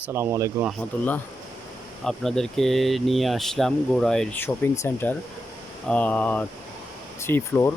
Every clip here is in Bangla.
আসসালামু আলাইকুম রহমতুল্লাহ। আপনাদেরকে নিয়ে আসলাম গোড়াইয়ের শপিং সেন্টার থ্রি ফ্লোর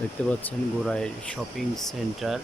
দেখতে পাচ্ছেন গোড়াইয়ের শপিং সেন্টার।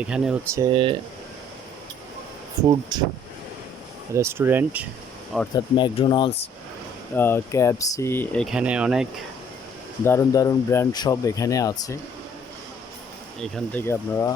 এখানে হচ্ছে ফুড রেস্টুরেন্ট অর্থাৎ ম্যাকডোনাল্ডস ক্যাপসি এখানে অনেক দারুণ দারুণ ব্র্যান্ড সব এখানে আছে। এখান থেকে আপনারা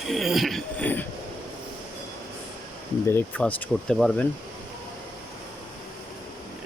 ব্রেকফাস্ট করতে পারবেন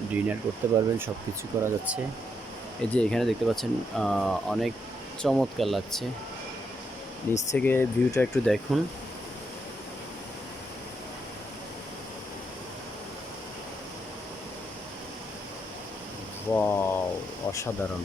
ডিনার করতে পারবেন সব কিছু করা যাচ্ছে। এই যে এখানে দেখতে পাচ্ছেন অনেক চমৎকার লাগছে। নিচ থেকে ভিউটা একটু দেখুন। অসাধারণ।